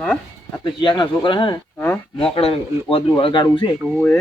હા? આ તો ચિયાકના છોકરા છે ને હા? મોકળે ઓદરું વળગાડવું છે.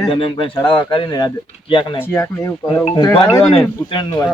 ગમે એમ કઈ સડાવા કરીને આજ ચિયાકને ચિયાક ને એવું કરો ઊંઘવા દેવાનો ને. ઉત્તરાયણનું આ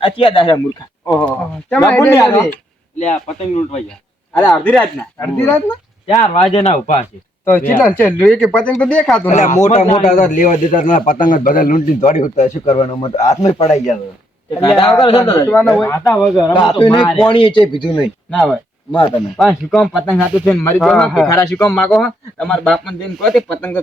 આ ચિયા દાહરા મૂર્ખા. ઓહો. ચમ આઈડિયા આવે? એટલે આ પતંગ લૂંટવા ગયા. અરે અડધી રાતના. અડધી રાત ના ચાર વાગે ના ઊભા છે. તો ચિલ્લા છે લ્યો કે પતંગ તો દેખાતો એટલે મોટા મોટા હતા લેવા દેતા ના પતંગ જ બધા લૂંટી દોડી ઉઠતા શું કરવાનું? મત હાથમાં પડાઈ ગયા તે કાઢા વગર. આતા વગર તો નહીં કોણી છે પીધું નહીં. ના હોય. માં તને. પણ શું કામ પતંગ હાથું થઈને મરી હા, ભિખારા શું કામ માગો હો? તમારા બાપ મને જઈને કહો તે પતંગ તો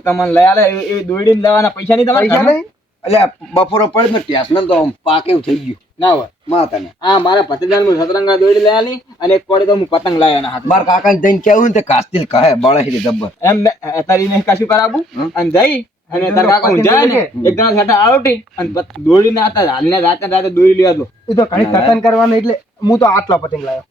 તમને લઈ આલે એ- એ દોડીને લેવાના પૈસા નહીં તમારે પૈસા ઘરમાં? નહીં? એટલે બપોરો પડે ને તો પાક એવું થઈ ગયું. ના હોય. માં તને. આ મારા ભત્રીજાને હું સતરંગા દોડી લઈ આલી અને એક કોડી તો હું પતંગ લાવ્યો હાથમાં. મારા કાકા જઈને કેવું ને તે કાસ્તિલ કહે બળે છે જબ્બર. એમ ને, અ, તારી ને કશું કરાવું? અને જઈ અને તારા કાકા પતંગ ને એક જણા સાથે આલોટી અને દોડીને આતા હાલને રાતે રાતે દોડી લેવા દો. એ તો કઈ કટન કરવાનું એટલે હું તો આટલા પતંગ લાવ્યો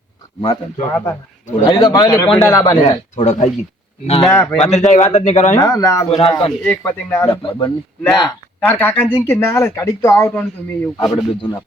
થોડો ખાઈ ના, ના ના ના ના, પતંગ ના આલે. બંને. ના તાર કાકા જીન કે ના આલે ઘડીક તો આવવાનું તો મેં એવું આપણે બધું ના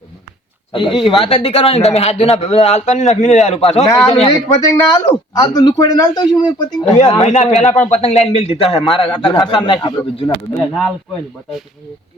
ઈ- ઈ વાત જ કરવાની તમે હાથ જૂના હાલતો નહીં નખની નહીં પાછો ના પૈસા આલું, નહીં એક પતંગ ના આલું આ તો લુખવાડે ના આલતો છું મેં પતંગ મહિના પહેલા પણ પતંગ લઈને મિલ દીધા છે મારા અત્યારે ખર્ચામાં નાખી આપણે ના કોઈ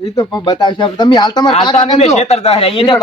એ તો બતાવશે તમે હાલ તમારા કાકા ખેતર તો અહીંયા.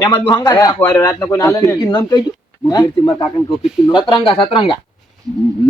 તેમાં હું રાખું, નહીં. ફિરકી નામ કહેજો. હું હે? મારા કાકાને કહું ફિરકી નામ સતરંગા સતરંગા.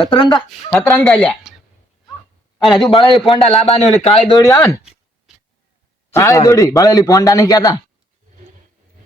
નતરંગા? સતરંગા લ્યા. અને હજુ બળેલી પોંડા લાબાની ઓલી કાળી દોડી આવે ને? કાળી દોડી બળેલી પોંડા નહીં કહેતા?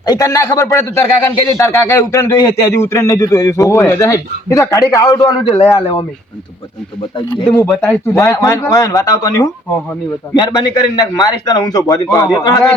એ તને ના ખબર પડે તો તાર કાકાને કહેજે તાર કાકાએ ઉતરણ જોઈ હતી હજી ઉતરણ નહીં જોતું હજી છોકરું. એ તો કાઢી આવડવાનું છે લઈ આલે મમ્મી તો પતંગ તો બતાવી તો હું બતાવીશ તું વાય બતાવતો નહીં હું? હો હો નહીં બતાવ મહેરબાની કરીને નાખ, મારીશ તને ઊંચો બોધી તો ના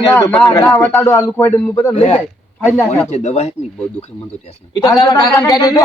ના બતાડો આ લુખવાડે હું બતાવ લઈ જાય. ફાઈ નાખ. છે દવા હે કે બહુ દુખે મને તો ટેસ્ટ ઈ તો તારા કાકાને કહી દેજો.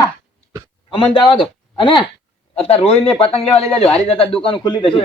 અમન જવા દો. અને અત્યારે રોઈને પતંગ લેવા લઈ જાજો. હારી જતા દુકાન ખુલ્લી થશે.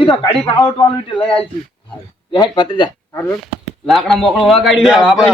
એ તો ઘડીક આવડવાનું છે. લઈ આલતી હેડ પતંગ જા. લાકડા મોકળો વગાડી દે આપણે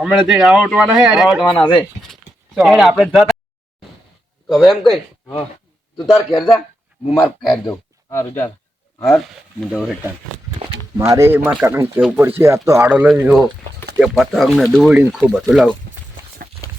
હમણાં જે હે છે. આપણે જતા. હવે એમ કઈ? હા. તું તાર ઘેર જા. હું માર ઘેર ચાલ. હા હું જાઉં હેઠળ. મારે એમાં કાકાને કેવું પડશે? આ તો આડો લઈ લો તે પતંગ ને દોડીને ખૂબ હતું. લાવ.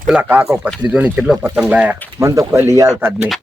પેલા કાકો પત્રીજો ની કેટલો પતંગ લાયા? મને તો કોઈ લઈ આવતા જ નહીં.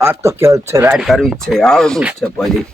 આજ તો કેવું છે રાઈડ કરવી જ છે. આવડતું જ છે પછી.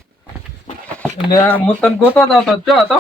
હું તને ગોતો તો હતો ચો હતો?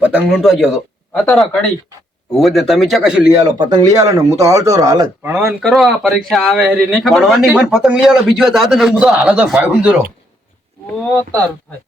પતંગ લૂંટવા ગયો તો. અત્યારે ઘડી. હું તમે ચા કશું લઈ આલો? પતંગ લઈ આલો ને હું તો હાલતો હાલ જ. ભણવાન કરો આ પરીક્ષા આવે હરી. નહીં ખબર ભણવાની મને પતંગ લઈ આલો. બીજી વાત આતો ને હું તો હાલ જ ભાઈ રહો ઓ તારું થાય.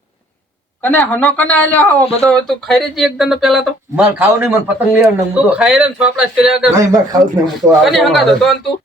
કને હનો કને આલ્યો આવો બધો તું ખાઈ રહી એક દન પેલા તો? માર ખાવ નહીં મને પતંગ લેવા ને હું તો ખાઈ ને ચોપડા કર્યા આગળ નહીં માર ખાવ નહીં હું તો કને હંગા તો તોન તું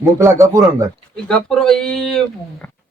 હું પેલા ગપુર અંદર ઈ ગપરો ઈ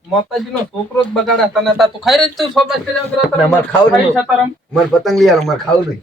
માતાજી નો છોકરો જ બગાડા તને તા. તું ખાઈ રહી તું છોપડા કર્યા આગળ અત્યારે માર ખાવ નહીં. માર મારે પતંગ લેવા માર ખાવ નહીં.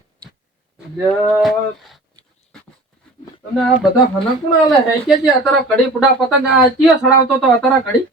તને આ બધા હના કોણ આલે? હે કે જે અત્યારે કડી પુડા પતંગ આ ચિયો સડાવતો તો અત્યારે કડી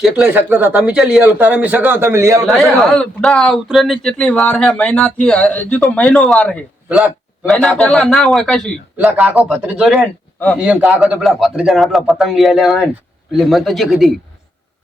કેટલાય શકતા હતા તમે ચા લઈ આલો તારે મી સગાવ તમે લઈ આલો તો હાલ ઉતરે ની કેટલી વાર હે મહિના થી હજુ તો મહિનો વાર હે પેલા મહિના પેલા ના હોય કશું. પેલા કાકો ભત્રીજો રે ને ઈ કાકો તો પેલા ભત્રીજાને આટલા પતંગ લઈ આલ્યા હે ને પેલી મને તો જી કીધી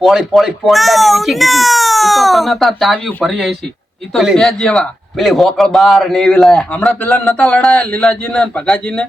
પોળી પોળી પોંડા ની વીચી કીધી. ઈ તો તને તાર ચાવી ભરી આઈસી ઈ તો પેલી- છે જેવા પેલી હોકળ બાર ને એવી લાયા. હમણાં પેલા નતા લડાયા લીલાજી ને ભગાજી ને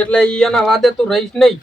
એટલે ઈ એના વાદે તું રહીશ નહીં.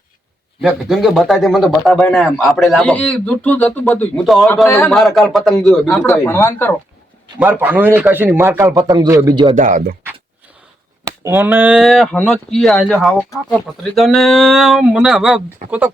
મેં કીધું કે બતાવી મને તો બતાવાય ના આપણે લાવો જૂઠું જ બધું. હું તો ઓળખતો આપણે હે ને, મારે કાલ પતંગ જોવે બીજું કઈ ભણવાન કરો. મારે ભણવું નહીં કશું નહીં મારે કાલ પતંગ જોવે બીજું બધા હતો ઓને હનો કી આલ્યો હાવો કાકો ભત્રીજો ને મને હવે કોતો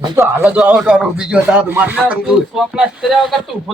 હું તો હાલ જો આવો હતો, બીજું હતા તો મારે પતંગ તું જોવે. સોપલાસ કર્યા વગર તું ઊભો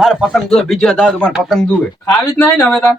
મારે પતંગ જોવે બીજું હતા તો મારે પતંગ જોવે. ખાવી જ નહીં ને હવે તાર.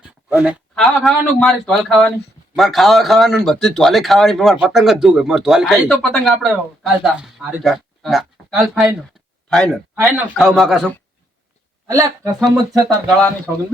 ખાવા ખાવાનું મારી સ્ટોલ ખાવાની? મારે ખાવા ખાવાનું ને બધું તોલે ખાવાની પણ મારે પતંગ જ જોવે. મારે તોલે ખાઈ તો પતંગ આપણે કાલ તા. હારી જા ના. કાલ ફાઈનલ ફાઈનલ ફાઈનલ ખાવમાં કસમ અલ્યા કસમ જ છે તાર ગળાની સોગંદ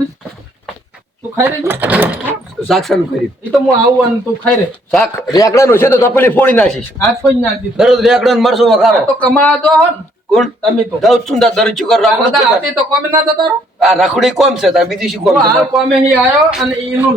તું ખાઈ રહી શાક શાનું કરી એ તો હું આવું અને તું ખાઈ રે. શાક રેકડાનું છે તો તપલી ફોડી નાખીશ. આ ફોડી નાખી દરરોજ રેકડા મરસો આ વખારો તો કમાતો હો ને. કોણ? તમે તો. દઉં છું તાર ચુકર આ રાખડો હાથે તો કોમે ના જતા આ રખડી કોમ છે તાર બીજી શું કોમ છે? આ કોમે હી આયો અને એનું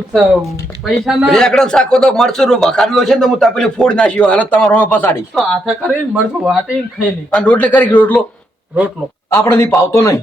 પૈસા ના રેકડો સાકો તો મરસો નું વખારેલો છે ને તો હું પેલી ફોડી નાખ્યો હાલ તમારો પસાડી. તો હાથે કરી મરચું વાટી ખાઈ લે. અને રોટલી કરી રોટલો? રોટલો. આપણે ની પાવતો નહીં.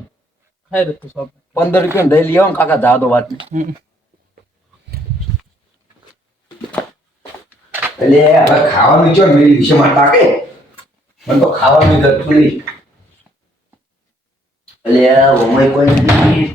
ખાઈ રે સબ પંદર રૂપિયા દઈ લઈ આવો કાકા જા દો વાત એટલે હવે ખાવાનું ચો મેલી વિશે માં તાકે મને તો ખાવાની ગતું નહીં. આ વમાઈ કોઈ નથી.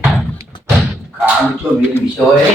કામ તો મેં વિષય હોય.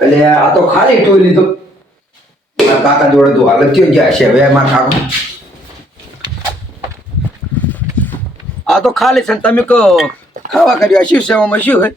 એટલે આ તો ખાલી ટોઈ લીધો. મારા કાકા જોડે તો હાલત થયો જાય છે. હવે મારા કાકો. આ તો ખાલી છે તમે કહો ખાવા કર્યા શું સેવામાં શું હોય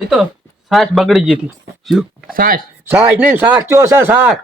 એ તો સાસ બગડી ગઈ હતી. શું? સાસ? સાસ નહીં શાક ચો છે શાક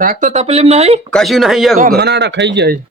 શાક તો તપલીફ નહીં. કશું નહીં મનાડા ખાઈ ગયા.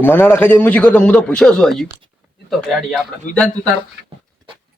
તો મનાડા ખાઈ જાય કરતો હું તો પૂછ્યો છું હજી. એ તો રેડી આપણે. વિધાન તું તાર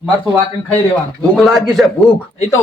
મરથું વાટીને ખાઈ રહેવાનું ભૂખ લાગી છે ભૂખ. એ તો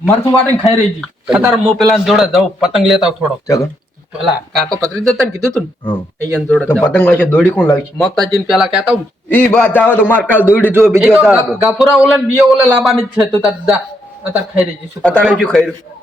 મરથું વાટીને ખાઈ રહી જી તાર મો પેલા જોડે જાઉં પતંગ લેતા થોડો ચગર પેલા કાકો પતરી જતા ને કીધું તું અહીંયા જોડે તો પતંગ લાગે દોડી કોણ લાગે મમતાજીને પેલા કહેતા હું ઈ વાત આવે તો માર કાલ દોડી જો બીજો તો તાર ગ- ઓલે ને બીએ ઓલે લાવવાની છે તો તાર જા. અતાર ખાઈ રહી જી અતાર જો ખાઈ રહ્યું?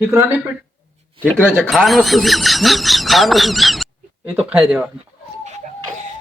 ઠીકરો નહીં પીટ? ઠીકરે છે ખાવાનું શું છે? ખાવાનું શું એ તો ખાઈ રહેવાનું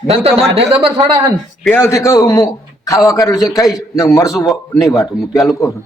તને તો તમારે જબર સડા હે પહેલથી કહું હું ખાવા કરેલું છે ખાઈશ ને મરસું નહીં વાટું હું પેલું કહું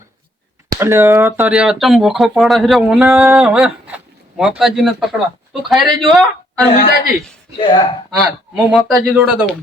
એટલે તારે અચમ વખો પાડે છે મને હવે મમતાજીને પકડવા તું ખાઈ રહેજો અને વિદાજી હા. હું. મમતાજી જોડે દઉં.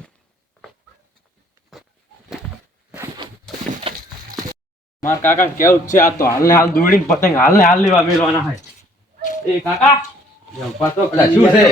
મારા કાકા કેવું જ છે આ તો હાલને હાલ દોડીને પતંગ હાલને હાલ લેવા મેળવાના હે એ કાકા પાછો શું છે?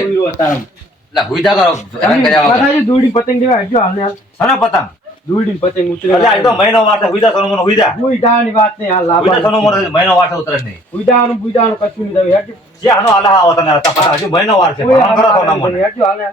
તારા એટલે હુઈ જા કરો હેરાન કર્યા વગર. દોડી પતંગ લેવા આવજો હાલને હાલ. શાનો પતંગ? દોડીને પતંગ ઉતરે એટલે આ તો મહિનો વાર છે હુઈ જા સોનું મને કોઈ વાત નહીં હાલ સોનું મને મહિનો ઉતરે નહીં. બુજાવાનું બુજાવાનું કશું નહીં થયું જે આનો આલા આવો તને આ હજુ મહિનો વાર છે કોઈ કરો છો મને હાલે.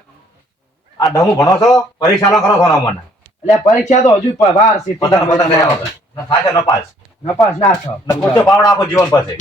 આ ભણો છો? પરીક્ષા કરો છો ના મને એટલે પરીક્ષા તો હજુ વાર છે. પતંગ પતંગ કર્યા વગર. ના થાય નપાસ નપાસ ના થાવ. ને પૂછતો પાવડા આખો જીવન પાસે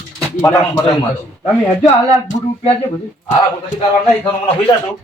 પતંગ પતંગ તમે હજુ હાલ બુટ છે બધું. હા કશું કરવાનું નહીં સોનું મને. હુઈ જા તું?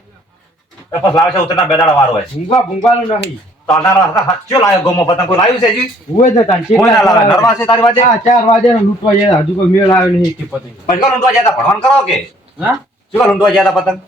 એ પછી લાવશે ઉતરના બે દાડા વાર હોય. ભૂંગવા ભૂંગવાનું નહીં. તો અઢાર હાચો લાવ્યો ગમો પતંગ કોઈ લાવ્યું છે હજી? હુએ જ નતા કોઈ ના લાવે નરવા છે તારી વાજે? હા ચાર વાગે ને લૂંટવા જાય હજુ કોઈ મેળ આવ્યો નહીં કે પતંગ. પછી લૂંટવા જતા ભણવાનું કરો કે? હા? શું લૂંટવા જતા પતંગ?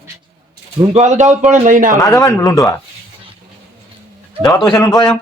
લૂંટવા તો જવું જ લઈને ના આવે લૂંટવા. જવા તો છે લૂંટવા એમ?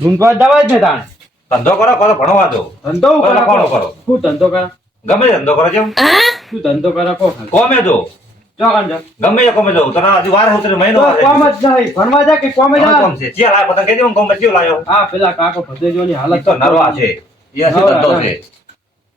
લૂંટવા જવા જ ને તાણ. ધંધો કરો કરો ભણવા દો. ધંધો કરો, કરો. શું ધંધો કરો? ગમે ધંધો કરો જેમ શું ધંધો કરો કો કોમે જો ગમે તે કોમે જો તને હજી વાર ઉતરે મહિનો તો કોમ છે. જ નહીં. ભણવા જા કે કોમે જા? કોમ છે? ચિયા લાવ્યો પતંગ કહેજો કોમ ચિયો લાવ્યો હા પેલા કાકો ભત્રીજોની ઈ હાલત તો નરવા છે. એ શું ધંધો. છે.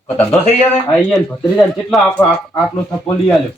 કોઈ ધંધો છે યાર હા ઈ ભત્રીજાને આપ- આટલો થપ્પો લઈ આલ્યો?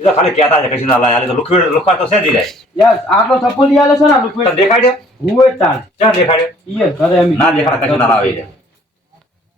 એ તો ખાલી કહેતા છે કશું ના લાય. આલે તો તો સેજી જાય. યાર આટલો થપ્પો લઈ છે ને તને દેખાડ્યો હું જ તાણ. ક્યાં દેખાડ્યો ઈ જ એમ. ના દેખાડે કશું ના લાવે ઈ.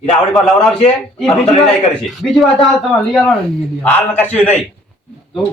ઈ આવડી પર લવરાવશે અને બીજી તને લઈ કરશે બીજી વાત હાલ તમારે લઈ આવવાનું હાલ કશું નહીં.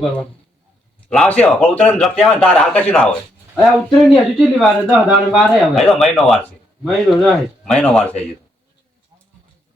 કરવાનું લાવશે પણ ઉત્તરાયણ જપ્તી આવે ને તારે હાલ કશું ના હોય. અરે ઉત્તરાયણની હજુ કેટલી વાર દસ દાણ વાર હે હવે તો મહિનો વાર છે. મહિનો નહીં મહિનો વાર છે હજી તો.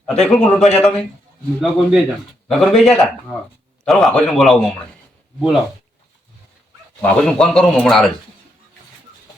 આ તો કોણ લૂંટવા ગયા તમે? લગન બે જણ. નગર બે હા. ચાલો વાઘોજીને બોલાવું હમણાં. બોલાવો. વાઘોજીને ફોન કરું હમણાં જ.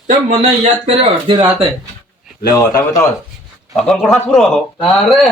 કેમ મને યાદ કર્યો અડધી રાતે? લેવો તમે તો ભગવાન કોઠા પૂરો હતો તારે?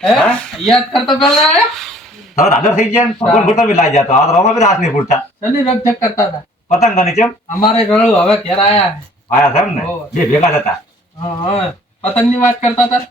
હે? યાદ કરતા પહેલા આયા તમે દાદર થઈ ગયા ને ભગવાન કોઠા બી લાગ્યા તો. આ તો રમા બી હાથ નહીં ફૂટતા. શનિ રક્ષક કરતા હતા? પતંગ ગણી કેમ અમારે રળું હવે ઘેર આયા આયા છે એમ ને? બે ભેગા હતા હા હા. પતંગની વાત કરતા હતા?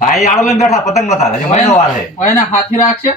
ભાઈ આડો લઈને બેઠા પતંગ નતા હજી મહિનો વાર છે. એના હાથી રાખશે?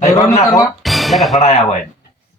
નાખો કરવા? કે સડાયા હોય.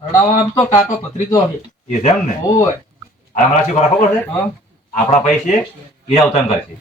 સડાવા આમ તો કાકો પથરીતો છે. એ છે એમ ને? ઓય. હવે હમણાં શું છે? હા. આપણા પૈસે એ અવતરણ કરશે.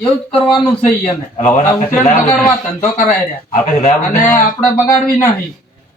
એવું જ કરવાનું છે એને. એટલે ઉત્તરાયણ બગાડવા ધંધો કરાય રહ્યા. અને. આપણે બગાડવી નહીં.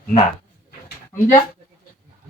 ના. સમજ્યા?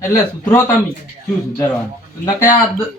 એટલે સુધરો તમે. શું સુધારવાનું? નકે આ દ-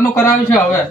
નું કરાવ્યું છે હવે.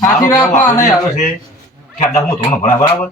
સાચી રાખવા નહીં હવે. ધોરણ બરાબર?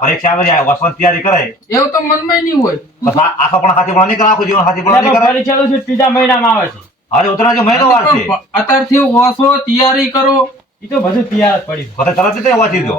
પરીક્ષા આવે વર્ષમાં તૈયારી કરે એવું તો મનમાં નહીં હોય. આખો પણ હાથી ભણવા નહીં કરે જીવન હાથી ભણવા નહીં પરીક્ષા તો છે ત્રીજા મહિનામાં આવે છે. હવે ઉતરા જો મહિનો વાર છે અત્યારથી ઓછો તૈયારી કરો. એ તો બધું તૈયાર જ પડ્યું તરત જ વાંચી દો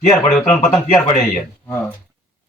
તૈયાર પડ્યો ત્રણ પતંગ તૈયાર પડે અહીંયા. હા.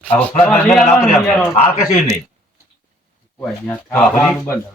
હવે થોડા હા, દિવસ પહેલા લઈ લાવતો હાલ કશું નહીં. કોઈ ત્યાં હા, ફરી? ખાવાનું બંધ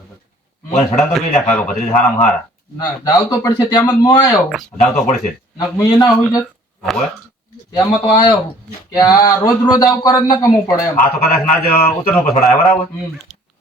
હવે. સડન તો પી ખાગો ભત્રીજ હારામાં હારા. ના દાવ તો પડશે ત્યાં જ મો આવ્યો દાવ તો પડશે. ના હોય જત. હવે ત્યાં તો આવ્યો કે આ રોજ રોજ આવું કરે જ ન કમવું પડે એમ. આ તો કદાચ ના જ ઉતરનો પર છોડાય બરાબર.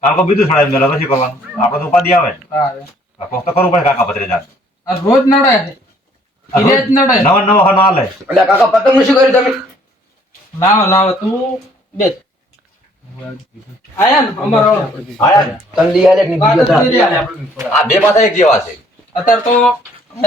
કાકો બીજું છોડાય મેલા પછી કરવાનું. આપણે તો ઉપાધિ આવે. સારું. કોક તો કરવું પડે કાકા ભત્રીજા આ રોજ નડે છે. ઈરે જ નડે. નવા નવા હન આલે એટલે કાકા પતંગનું શું કર્યું તમે? લાવો લાવો તું. બે. આયા અમારો. તને લઈ આલે ની આ બે પાછા એક જેવા છે. અત્યારે તો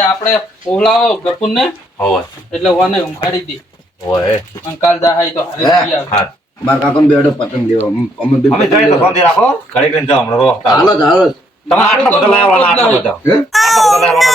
આપણે પોલાવો ગપુર ને હોય એટલે વાને ઉંખાડી દે. હોય અને કાલ દાહાઈ તો હારે. હા? મારા કાકા બેડો પતંગ દેવા. અમે- બે અમે પતંગ તો ફોન રાખો. ઘડી કરીને જાઓ હમણાં રહો. હાલો હાલો. તમે આટલો બધો લાવવાના આટલો બધો? આટલો બધો લાવવાનો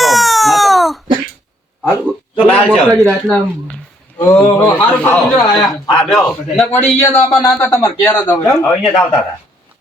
હારું જો જ જ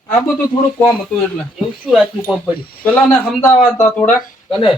આ બધું થોડું કોમ હતું એટલે. એવું શું આટલું કોમ પડ્યું? પેલા ને સમજાવવા હતા થોડાક અને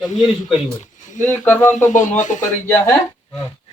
જમીએ શું કર્યું હોય? એ કરવાનું તો બહુ નહોતું કરી ગયા હે.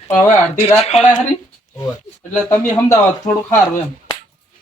પણ હવે અડધી રાત પડે ખરી એટલે તમે સમજાવો થોડું ખારું એમ.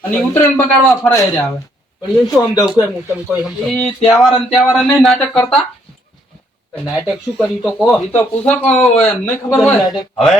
અને ઉતરે બગાડવા ફરાય રહ્યા હવે. પણ એ શું સમજાવું? કે હું તમે કોઈ સમજાવું. ઈ તહેવાર ને તહેવાર નહીં નાટક કરતા? નાટક શું કર્યું તો કહો. ઈ તો પૂછો કહો નહીં ખબર હોય? નાટક હવે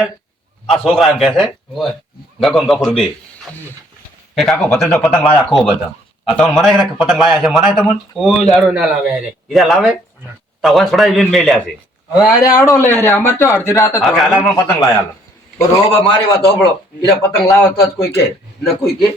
આ છોકરા એમ કહે છે ગગન કપૂર બે. કે કાકો ભત્રીજો પતંગ લાયા ખૂબ બધા. આ તમને મનાય કે પતંગ લાયા છે મનાય તમને? કોઈ દાડો ના લાવે અરે ઈરા લાવે? તો છોડાઈ જોઈને મેલ્યા છે. હવે અરે આડો લે અરે અમાર તો અડધી રાત પતંગ લાયા બરોબર મારી વાત સાંભળો. એના પતંગ લાવે તો જ કોઈ કે ને કોઈ કે.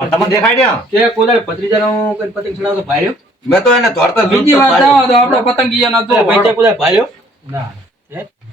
તમને દેખાય ને કે કોઈ દાડો ભત્રીજાનો કોઈ પતંગ ચડાવતો ભાર્યો મેં તો એને ધોરતા બીજી વાત આવો તો આપણો પતંગ ગયા નતો ભાઈ જો ભાર્યો ના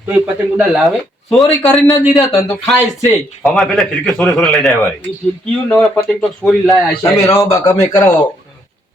તો એ પતંગ ઉડા લાવે. ચોરી કરીને જ દીધા તને તો ખાય છે. અમારે પેલા ખિડકી સોરે સોરે લઈ જાય વારી એ ફિરકીયું નો પતંગ તો ચોરી લાયા છે. તમે રહો બા કમે કરાવો.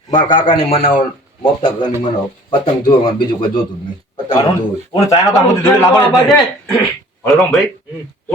મારા કાકાને મનાવો મોપતા કાકાને મનાવો. પતંગ જોવે બીજું કોઈ જોતું નહીં. પતંગ જ જોવે હું ચાઇના તો બધી જોઈ લાવવાની હળરામ ભાઈ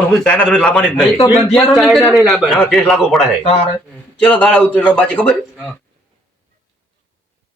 હું ચાઇના જોડી લાવવાની જ નહીં. તો બંધિયારો ચાઇના. નહીં લાવવાનું. એમાં કેસ લાગુ પડે છે તારે. ચલો દાડા ઉતરેલો બાજી ખબર?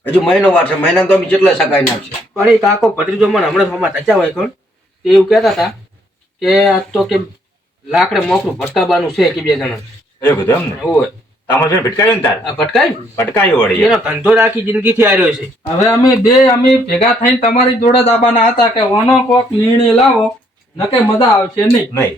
હજુ મહિનો વાર છે મહિના તો અમે જેટલા સકાઈ નાખશે પણ એ કાકો ભત્રીજો મને હમણાં હમણાં ટચા હોય કોણ તે એવું કહેતા હતા કે આ તો કે લાકડે મોકરું ભટકાવાનું છે કે બે જણા. એવું કીધું એમ ને હોય. તમારે ભટકાયું ને તાર? આ ભટકાય? ભટકાયું વળી એનો ધંધો રાખી જિંદગી થી આવ્યો છે. હવે અમે બે અમે ભેગા થઈને તમારી જોડે દાબાના હતા કે ઓનો કોક નિર્ણય લાવો. નકે મજા આવશે નહીં. નહીં.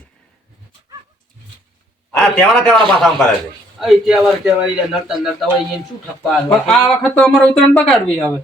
આ તહેવારના તહેવારો પાછા કરે છે. આ તેવાર તેવાર ઈ નડતા નડતા હોય એને શું ઠપ્પા પણ આ વખત તો અમારે ઉત્તરાયણ બગાડવી હવે.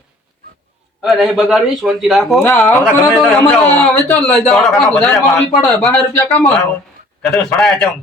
હવે નહીં બગાડવી શાંતિ રાખો. ના હવે તો અમારે વેચાણ લઈ જાઓ. થોડો કાકા પાંચ હજાર બદલ્યા માં પડે બાર રૂપિયા કમાવો કે તમે સડાયા ચમ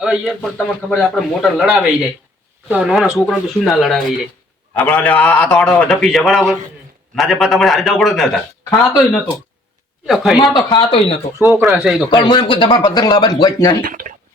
હવે પણ તમને ખબર છે આપણે મોટર લડાવી જાય તો નાના છોકરા તો શું ના લડાવી જાય આપણે આ આ તો આડો જપી છે બરાબર? ના જે તમારે હારી જવું પડે જ નતા ખાતો નતો. અમાર તો ખાતોય નતો છોકરા છે તો પણ ખાઈ. હું એમ કહું તમારે પતંગ લાવવાની પોચ નહીં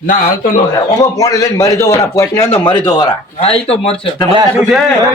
ના હાલ તો ન ઓમો પોણી લઈને મરી જો વરા પોચ મરી જો વરા હા ઈ તો મરશે તમે આ શું છે આયા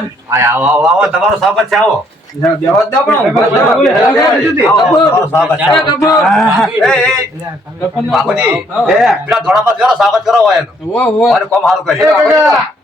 ને. આ આવો આવો આવો તમારું સ્વાગત છે આવો બાપુજી. હા. એ કરો સ્વાગત એનું કોમ સારું કરી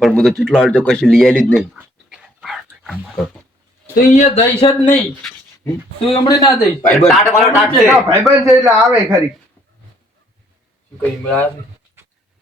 પણ હું તો કેટલો આલટો કશું લઈ આલી જ નહીં તું અહીંયા જઈશ જ નહીં તું હમણાં ના જઈશ ભાઈબંધ. છે. એટલે આવે ખરી શું મળ્યા છે?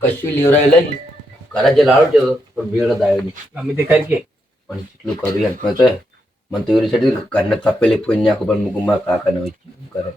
કશું લેવરાય લઈ ઘરે જે છે, પણ જ આવ્યો નહીં ગમે તે કરી પણ કેટલું કરું યાર તો તો ઘરને તપેલી ફોઈ નાખું પણ મૂકું મારા કાકાને હોય શું કરે.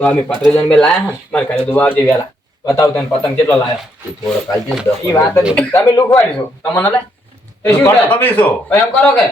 તો અમે પત્રીજાને મેં લાયા હા મારે ઘરે દુવા આવજે વેલા. બતાવ તને પતંગ કેટલો લાયો. થોડો જ દસ એ વાત જ. તમે લુખવાડી છો. તમને લે. એ શું? તમે હવે એમ કરો કે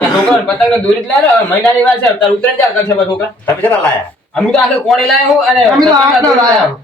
આ છોકરાને પતંગને દોરી જ લાય ને, હવે મહિનાની વાત છે તાર ઉતરે ચાર કરશે છોકરા. તમે કેટલા લાયા? અમે તો આખે કોણી લાયા હું અને અમે તો આટલા લાયા.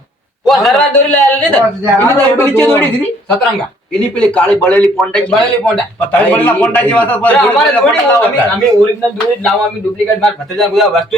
ઓ, હજાર દોરી લાયા તો? જે દોરી કીધી, સતરંગા. એની પેલી કાળી બળેલી પોંડા બળેલી જેવા અમે- અમે લાવવા, અમે માર ભત્રીજા વસ્તુ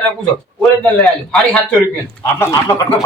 આ પૂછો ઓરિજિનલ લઈ રૂપિયા કટકો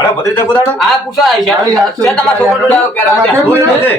આ પૂછો આ શેટર. છે તમારા છોકરો રૂપિયા મળે.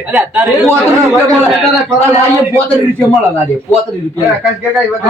કે કઈ વધે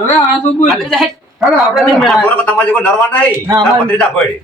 હા, રૂપિયા હવે આપણે તમારે નરવા નહીં. ભત્રીજા કોઈ.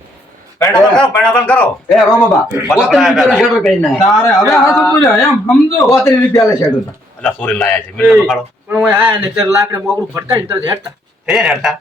પરણાવન કરો, પરણાવન કરો. એ રોમાબા પોત્રીસ રૂપિયા શેડો કરી નાખે તારે હવે હાથું બોલ્યો એમ સમજો? પોત્રીસ રૂપિયા લે શેડો અલા, સોરી લાયા છે. મિલનો પકડો. પણ હું આયા ને ત્યારે લાકડે મોકળું ફટકારીને તરત હેઠતા. થઈ ને હડતા?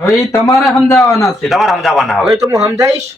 હવે તમારે સમજાવવાના છે. તમારે સમજાવવાના હવે. તો હું સમજાવીશ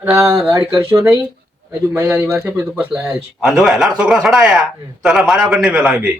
અને આ રાડ કરશો નહીં. હજુ મહિનાની વાર છે પછી તો પછી લાયા છે અને જો છોકરા સડાયા. તો હેલાર મારા વગર નહીં મેલાવી બે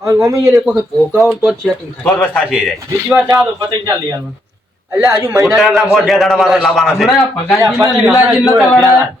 હવે મમ્મી એક વખત ભોકાવો તો જ સેટિંગ થાય. જ બસ થાશે બીજી વાર ચાલો પતંગ ચાલી આવવાનું એટલે હજુ મહિના મોઢ બે દાડા વાળા લાવવાના છે.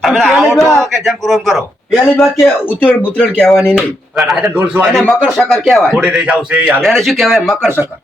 તમે આવો તો કે જેમ કરો એમ કરો પેલી વાત કે ઉત્તરાયણ બુતરણ કહેવાની નહીં રાતે ઢોલ સુવા એને મકર સકર કહેવાય થોડી રહી આવશે એ હાલે. એને શું કહેવાય મકર શકર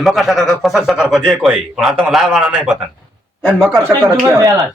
મકર સકર પસંદ સકર કો જે કોઈ પણ આ તમે લાવવાના નહીં પતંગ એને મકર શકર કહેવાય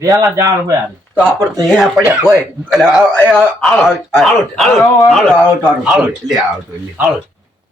વેલા જાણ હોય. તો આપણે તો અહીંયા પડ્યા હોય એટલે આ- એ આ- આલો આ- આ- આલો આલો આલો, આલો આલો, આલો. આલો. લે, તો લે. આલો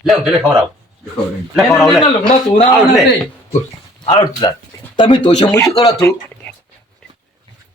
લે હું તને ખવડાવું તમે તો શું મુશ્કેલ કરો છો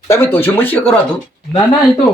તમે તો શું મુશ્કેલ કરો છો ના ના એ તો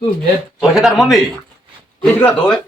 તું મે તો છે તાર મમ્મી. એ જ કરતો હોય?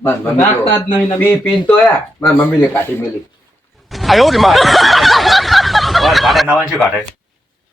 બસ મમ્મી રાખતા જ નહીં પી પીન તો યા. મારી મમ્મી ને કાઢી મેલી. ઓય, કાઢે નાવાનું શું કાઢે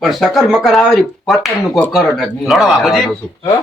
પણ સકર મકર આવે ને પતંગનું કોઈ કરો ને લડો બાપુજી. હા?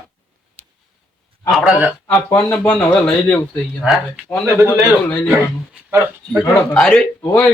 જ- આ ફોન ને હવે લઈ લેવું થઈ યાર. ફોન ને બધું લઈ લેવાનું હોય આરે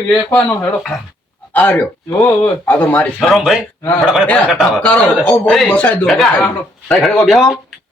વેખવાનો હેડો આર્યો જો ઓય આ તો મારી નરમ ભાઈ ફટાફટ ફટાફટ કરતા હોય. કરો ઓ બહુ બસાઈ દો કાકા, બેહો.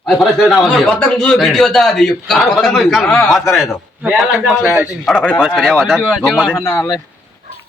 આ ફરજ આવવાનું છે. પતંગ જોયો વીડિયો તા દે કાલ પતંગ હોય, વાત કરે તો. પતંગ મસાયા છે. ઘડી ફરજ કરી આવો હતા. બીજું જેવા દે. ના હાલે.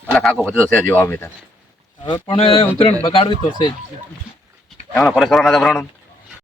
અલા, કાકો બધો છે જેવો અમે તાર. હવે પણ ઉતરણ બગાડવી તો છે જ ફરજ કરવાના હતા, ભરવાનું.